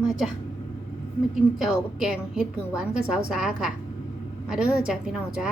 มาจ้ะมากินเจ้ากับแกงเห็ดผึ่งหวานกับสาวสาค่ะ มาเด้อจ้ะพี่น้องจ้ะ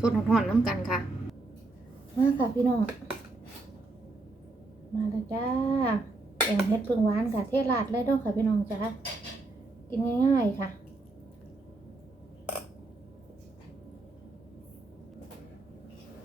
สดหอนๆน้ำกันค่ะ มาค่ะพี่น้อง มาแล้วจ้าแกงเห็ดผึ่งหวานค่ะ เทศลาดเลยด้อค่ะพี่น้องจ้ะกินง่ายๆค่ะ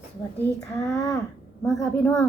สวัสดีค่ะ มาค่ะพี่น้อง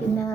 กินอ่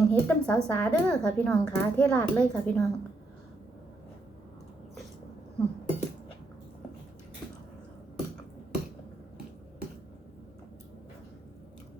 งเห็ดกับสาวสาเด้อค่ะพี่น้องค่ะเทลาดเลยค่ะพี่น้อง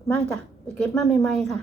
มาจ้ะไปเก็บมาใหม่ๆค่ะ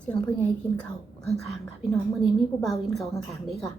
เสียงพ่อใหญ่กินเขาข้างๆค่ะพี่น้องมื่อนี้มีผู้บ่าวกินเขาข้างๆด้วยค่ะ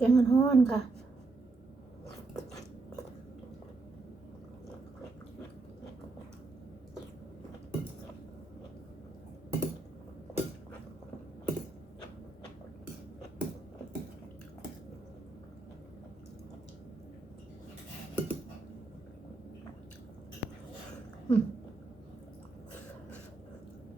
แกงมันห้อนค่ะ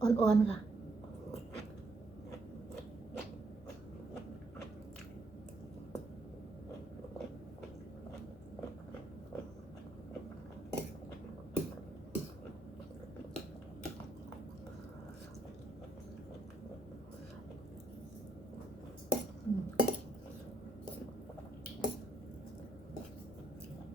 อ่อนๆค่ะ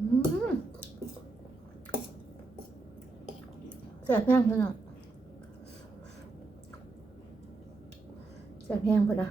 อืม แสบแห้งเพื่อนอะแสบแห้งเพื่อนะ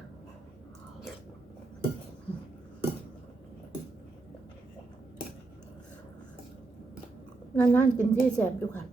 นานๆกินที่แสบอยู่ค่ะม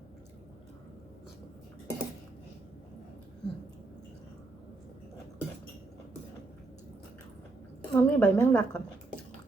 มันมีใบแมงลักก่อน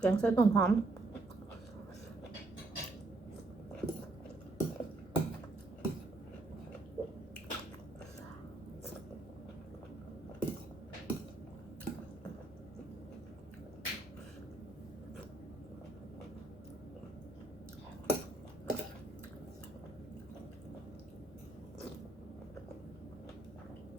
แกงใส่ต้นหอม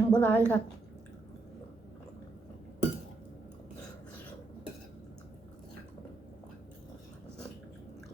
งบัวลายค่ะ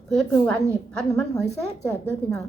เพื่อเพื่อหวานนี่พัดน้ำมันหอยแซ่บแซ่บเด้วยพี่น้อง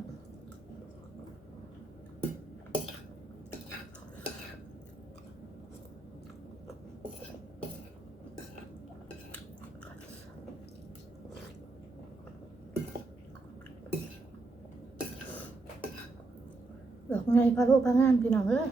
ดอกไงพะโล้พะงานพี่น้องเอ้ย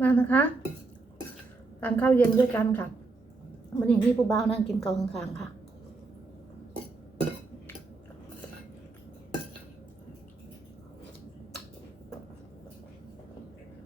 มานะคะทานข้าวเย็นด้วยกันค่ะวันนี้มีผู้บ่าวนั่งกินเกาข้างๆค่ะ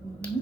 อืม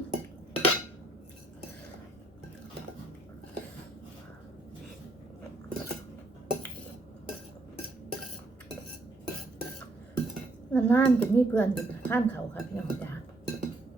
นานๆจะมีเพื่อนอยู่ท่านเขาค่ะพี่น้องจ๋า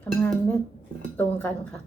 ทำงานไม่ ตรงกันค่ะ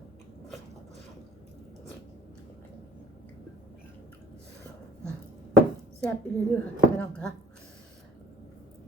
แซ่บอีเรื่อยๆค่ะพี่น้องค่ะ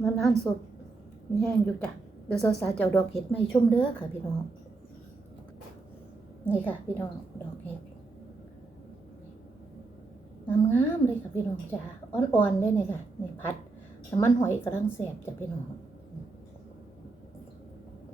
มันนานสดมีแห้งอยู่จ้ะเดี๋ยวสาวๆจะเอาดอกเห็ดมาให้ชมเด้อค่ะพี่น้อง นี่ค่ะพี่น้องดอกเห็ดงามๆเลยค่ะพี่น้องจ้าอ่อนๆได้เลยค่ะนี่พัดน้ำมันหอยกำลังแซ่บจ้ะพี่น้อง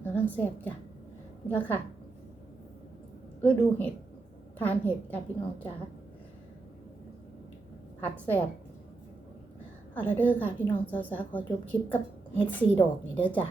กำลังแซ่บจ้ะ แล้วค่ะฤดูเห็ด ทานเห็ดจ้ะพี่น้องจ้าผัดแซ่บเอาละเด้อค่ะ พี่น้องสาวๆขอจบคลิปกับเฮ็ดซีดอกนี่เด้อจ้ะ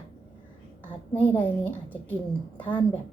อาจในใดนี้อาจจะกินท่านแบบ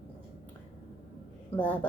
แบบ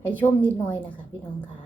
ให้ชมนิดหน่อยนะคะ พี่น้องค่ะ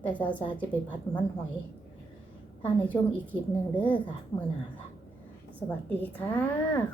แต่สาวๆจะไปพัดมันหอยถ้านในช่วงอีกคลิปหนึ่งเด้อค่ะเมื่อหนาค่ะ สวัสดีค่ะ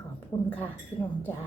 ขอบคุณ ค่ะ พี่น้องจ๋า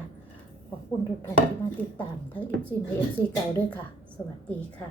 ขอบคุณทุกท่านที่มาติดตาม ทั้งเอฟซีในเอฟซีเก่าด้วยค่ะ สวัสดีค่ะ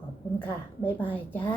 ขอบคุณค่ะ บ๊ายบายจ้า